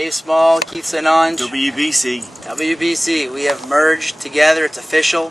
Dave Small, Keith St. Onge, WBC. WBC. We have merged together. It's official.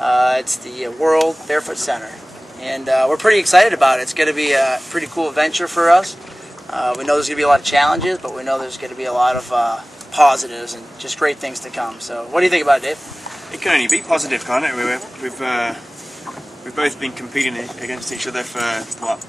Uh, it's the World Barefoot Center, and uh, we're pretty excited about it. It's going to be a pretty cool venture for us. Uh, we know there's going to be a lot of challenges, but we know there's going to be a lot of uh, positives and just great things to come. So, what do you think about it, Dave? It can only be positive, can't it? We were, we've uh, we've both been competing against each other for what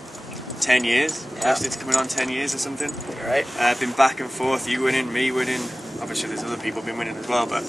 ten years. Yeah. To coming on ten years or something. All right. Uh, been back and forth. You winning, me winning. Obviously, there's other people been winning as well, but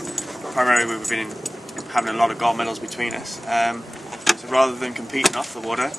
primarily we've been having a lot of gold medals between us. Um, so rather than competing off the water,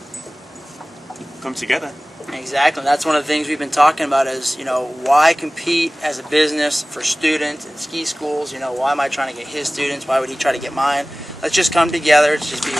come together. Exactly. That's one of the things we've been talking about is, you know, why compete as a business for students and ski schools? You know, why am I trying to get his students? Why would he try to get mine? Let's just come together. It's just be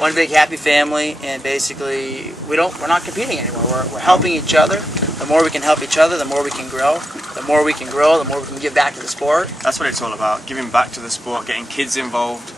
one big happy family and basically we don't we're not competing anymore. We're, we're helping each other. The more we can help each other, the more we can grow. The more we can grow, the more we can give back to the sport. That's what it's all about. Giving back to the sport, getting kids involved,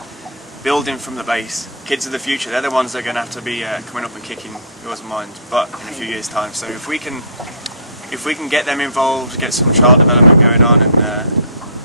building from the base. Kids of the future, they're the ones that are going to have to be uh, coming up and kicking yours and mine's butt in a few years' time. So if we can, if we can get them involved, get some child development going on, and uh,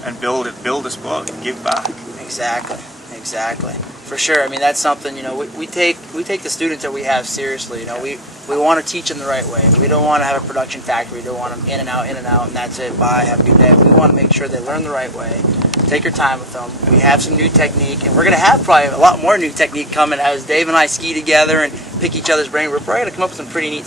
and build it, build a sport, give back. Exactly, exactly. For sure. I mean, that's something you know we, we take we take the students that we have seriously. You know, we we want to teach them the right way. We don't want to have a production factory. We don't want them in and out, in and out, and that's it. Bye, have a good day. We want to make sure they learn the right way. Take your time with them. We have some new technique, and we're gonna have probably a lot more new technique coming as Dave and I ski together and pick each other's brain. We're probably gonna come up with some pretty neat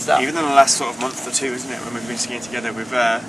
stuff. Even in the last sort of month or two, isn't it, when we've been skiing together, we've, uh,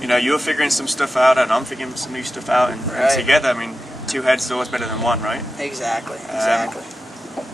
you know, you're figuring some stuff out, and I'm figuring some new stuff out, and, and together, I mean, two heads is always better than one, right? Exactly, exactly.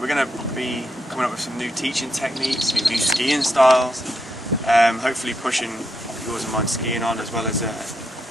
We're going to be coming up with some new teaching techniques, new, new skiing styles, um, hopefully pushing yours and mine skiing on, as well as uh,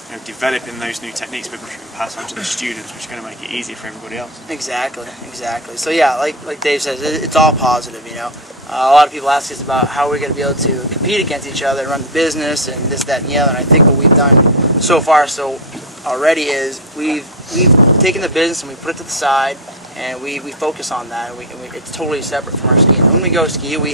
you know, developing those new techniques which we can pass on to the students, which is going to make it easier for everybody else. Exactly, exactly. So yeah, like like Dave says, it, it's all positive. You know, uh, a lot of people ask us about how we're going to be able to compete against each other, run the business, and this, that, and the other. And I think what we've done so far, so already is we've we've taken the business and we put it to the side, and we, we focus on that. We, we, it's totally separate from our skiing. When we go ski, we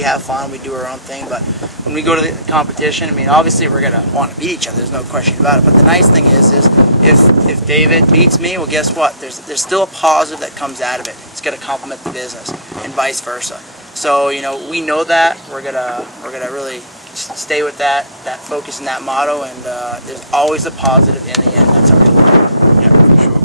have fun, we do our own thing. But when we go to the competition, I mean, obviously we're gonna want to beat each other. There's no question about it. But the nice thing is, is if if David beats me, well, guess what? There's there's still a positive that comes out of it. It's gonna complement the business, and vice versa. So you know, we know that we're gonna we're gonna really stay with that that focus and that motto. And uh, there's always a positive in the end. That's how we look at it. Yeah, for sure.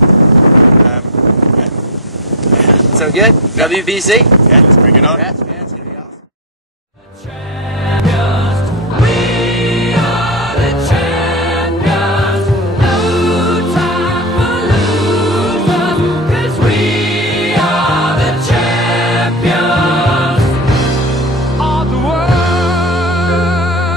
Um, yeah, So good. WBC. yeah, let's bring it on. Congrats.